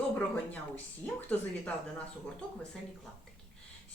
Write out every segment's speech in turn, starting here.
Доброго дня усім, хто завітав до нас у гурток Веселі клаптики.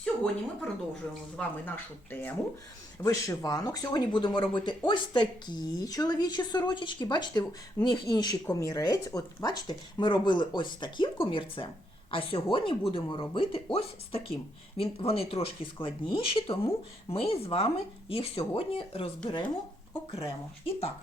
Сьогодні ми продовжуємо з вами нашу тему вишиванок. Сьогодні будемо робити ось такі чоловічі сорочечки. Бачите, в них інший комірець. От бачите, ми робили ось з таким комірцем. А сьогодні будемо робити ось з таким. Він, вони трошки складніші, тому ми з вами їх сьогодні розберемо окремо. І так,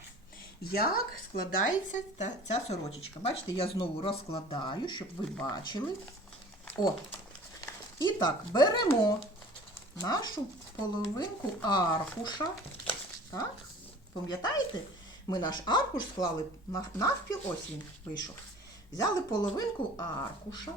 як складається ця сорочечка? Бачите, я знову розкладаю, щоб ви бачили. О! І так, беремо нашу половинку аркуша. Так, пам'ятаєте? Ми наш аркуш склали навпіл, ось він вийшов. Взяли половинку аркуша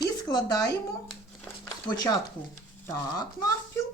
і складаємо спочатку так навпіл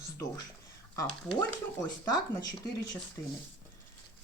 вздовж, а потім ось так на чотири частини.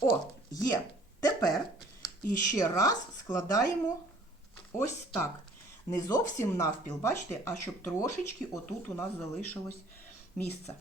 О, є. Тепер іще раз складаємо ось так. Не зовсім навпіл, бачите, а щоб трошечки отут у нас залишилось місце.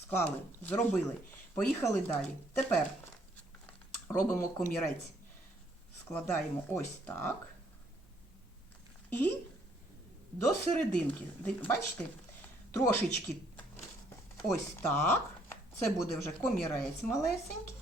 Склали, зробили. Поїхали далі. Тепер робимо комірець. Складаємо ось так. І до серединки. Бачите? Трошечки ось так. Це буде вже комірець малесенький.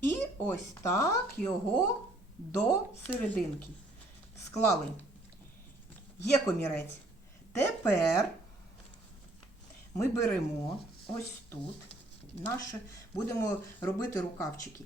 І ось так його до серединки. Склали. Є комірець. Тепер ми беремо ось тут. Наше, будемо робити рукавчики.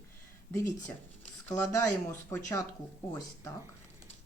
Дивіться, складаємо спочатку ось так,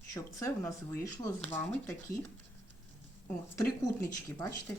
щоб це в нас вийшло з вами такі о, трикутнички, бачите?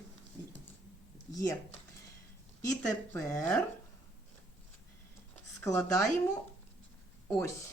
Є. І тепер складаємо ось.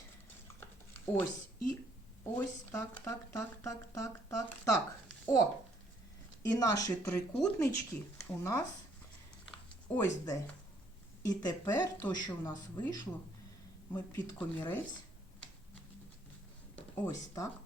Ось і ось так, так, так, так, так, так, так. О! І наші трикутнички у нас ось де. І тепер то, що в нас вийшло, ми під комірець. Ось так.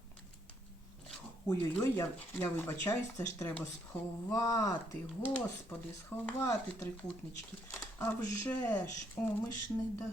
Ой-ой-ой, я, я вибачаюсь, це ж треба сховати, господи, сховати трикутнички. А вже ж, о, ми ж не, да,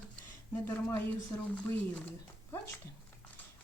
не дарма їх зробили. Бачите?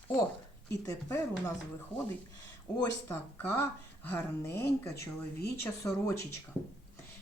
О, і тепер у нас виходить ось така гарненька чоловіча сорочечка.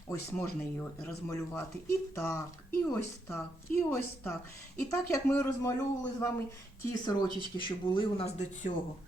Ось можна її розмалювати і так, і ось так, і ось так. І так, як ми розмальовували з вами ті сорочечки, що були у нас до цього.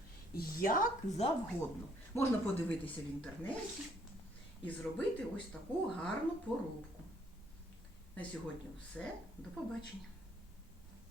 Як завгодно. Можна подивитися в інтернеті і зробити ось таку гарну поробку. На сьогодні все. До побачення.